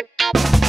Thank you.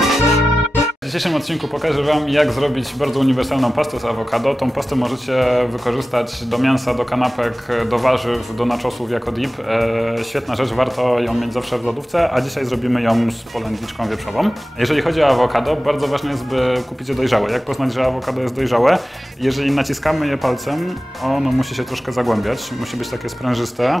W dzisiejszym odcinku pokażę Wam, jak zrobić bardzo uniwersalną pastę z awokado. Tą pastę możecie wykorzystać do mięsa, do kanapek, do warzyw, do naczosów jako dip. E, świetna rzecz, warto ją mieć zawsze w lodówce, a dzisiaj zrobimy ją z polędwiczką wieprzową. Jeżeli chodzi o awokado, bardzo ważne jest, by kupić je dojrzałe. Jak poznać, że awokado jest dojrzałe? Jeżeli naciskamy je palcem, ono musi się troszkę zagłębiać, musi być takie sprężyste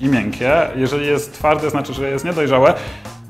i miękkie. Jeżeli jest twarde, znaczy, że jest niedojrzałe.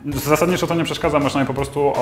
Zasadniczo to nie przeszkadza, można je po prostu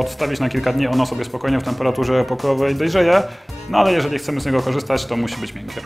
odstawić na kilka dni, ono sobie spokojnie w temperaturze pokojowej dojrzeje, no ale jeżeli chcemy z niego korzystać, to musi być miękkie.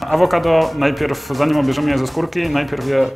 Awokado najpierw, zanim obierzemy je ze skórki, najpierw je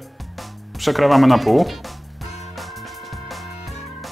przekrawamy na pół,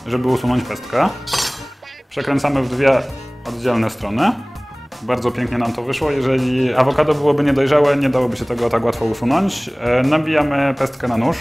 żeby usunąć pestkę. Przekręcamy w dwie oddzielne strony. Bardzo pięknie nam to wyszło. Jeżeli awokado byłoby niedojrzałe, nie dałoby się tego tak łatwo usunąć. E, nabijamy pestkę na nóż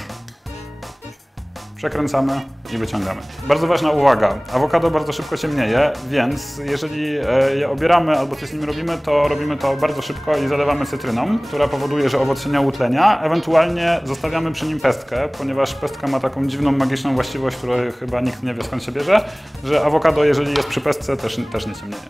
przekręcamy i wyciągamy. Bardzo ważna uwaga, awokado bardzo szybko ciemnieje, więc jeżeli e, je obieramy albo coś z nim robimy, to robimy to bardzo szybko i zalewamy cytryną, która powoduje, że owoc się nie utlenia. Ewentualnie zostawiamy przy nim pestkę, ponieważ pestka ma taką dziwną, magiczną właściwość, której chyba nikt nie wie skąd się bierze, że awokado, jeżeli jest przy pestce, też, też nie ciemnieje.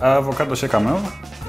Awokado siekamy.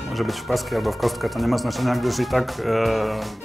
Może być w płaskiej albo w kostkę, to nie ma znaczenia, gdyż i tak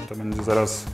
e, to będzie zaraz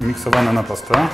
miksowane na pastę.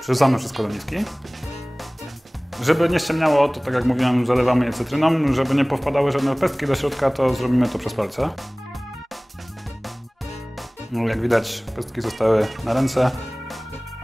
Przerzucamy wszystko do miski. Żeby nie ściemniało, to tak jak mówiłem, zalewamy je cytryną. Żeby nie powpadały żadne pestki do środka, to zrobimy to przez palce. No, jak widać, pestki zostały na ręce,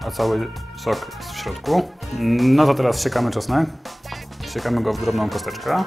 a cały sok jest w środku. No to teraz siekamy czosnek. Siekamy go w drobną kosteczkę.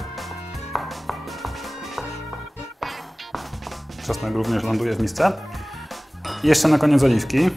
Czosnek również ląduje w misce. I jeszcze na koniec oliwki.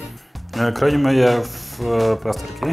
E, kroimy je w e, plasterki.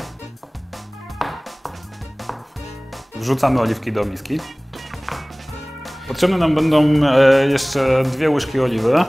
Wrzucamy oliwki do miski. Potrzebne nam będą e, jeszcze dwie łyżki oliwy.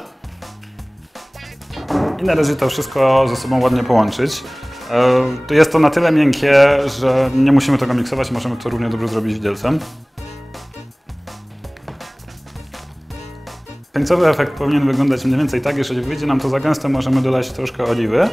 I należy to wszystko ze sobą ładnie połączyć. Jest to na tyle miękkie, że nie musimy tego miksować, możemy to równie dobrze zrobić widelcem. Końcowy efekt powinien wyglądać mniej więcej tak, jeżeli wyjdzie nam to za gęste, możemy dodać troszkę oliwy.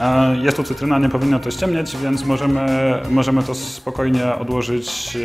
E, jest tu cytryna, nie powinno to ściemnieć, więc możemy, możemy to spokojnie odłożyć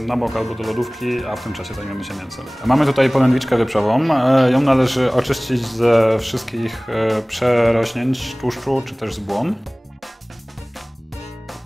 e, na bok albo do lodówki, a w tym czasie zajmiemy się mięsem. Mamy tutaj polędwiczkę wieprzową. E, ją należy oczyścić ze wszystkich przerośnięć, tłuszczu czy też z błon.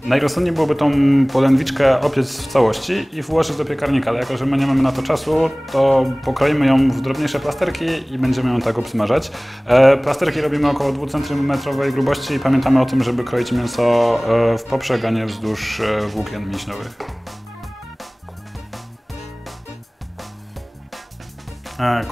Najrozsądniej byłoby tą polędwiczkę opiec w całości i włożyć do piekarnika, ale jako, że my nie mamy na to czasu, to pokroimy ją w drobniejsze plasterki i będziemy ją tak obsmażać. E, plasterki robimy około 2 cm grubości i pamiętamy o tym, żeby kroić mięso e, w poprzek, a nie wzdłuż e, włókien mięśniowych.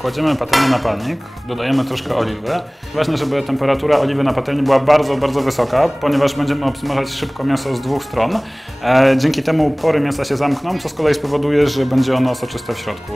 Kładziemy patelnię na palnik, dodajemy troszkę oliwy. Ważne, żeby temperatura oliwy na patelni była bardzo, bardzo wysoka, ponieważ będziemy obsmażać szybko mięso z dwóch stron. E, dzięki temu pory mięsa się zamkną, co z kolei spowoduje, że będzie ono soczyste w środku.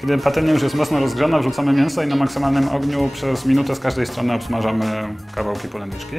Kiedy patelnia już jest mocno rozgrzana, wrzucamy mięso i na maksymalnym ogniu przez minutę z każdej strony obsmażamy kawałki polędwiczki.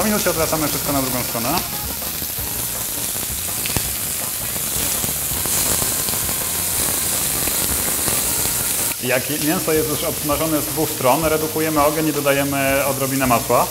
100 minut się odwracamy wszystko na drugą stronę. Jak mięso jest już obsmażone z dwóch stron, redukujemy ogień i dodajemy odrobinę masła.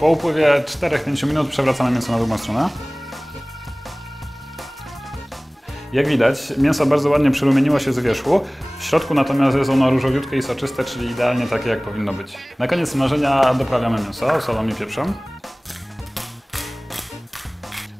Po upływie 4-5 minut przewracamy mięso na drugą stronę. Jak widać, mięso bardzo ładnie przyrumieniło się z wierzchu, w środku natomiast jest ono różowiutkie i soczyste, czyli idealnie takie jak powinno być. Na koniec smażenia doprawiamy mięso solą i pieprzem.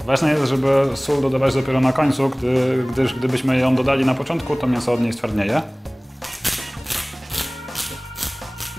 Ważne jest, żeby sól dodawać dopiero na końcu, gdy, gdyż gdybyśmy ją dodali na początku, to mięso od niej stwardnieje.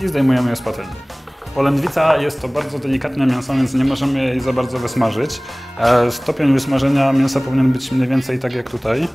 I zdejmujemy je z patelni. Polędwica jest to bardzo delikatne mięso, więc nie możemy jej za bardzo wysmażyć. E, stopień wysmażenia mięsa powinien być mniej więcej tak jak tutaj.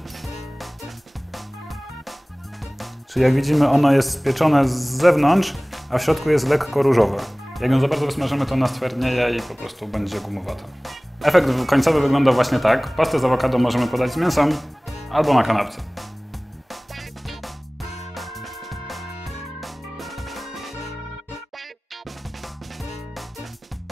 Czyli jak widzimy ono jest spieczone z zewnątrz, a w środku jest lekko różowe. Jak ją za bardzo wysmażymy, to ona stwardnieje i po prostu będzie gumowata. Efekt końcowy wygląda właśnie tak. Pastę z awokado możemy podać z mięsem albo na kanapce.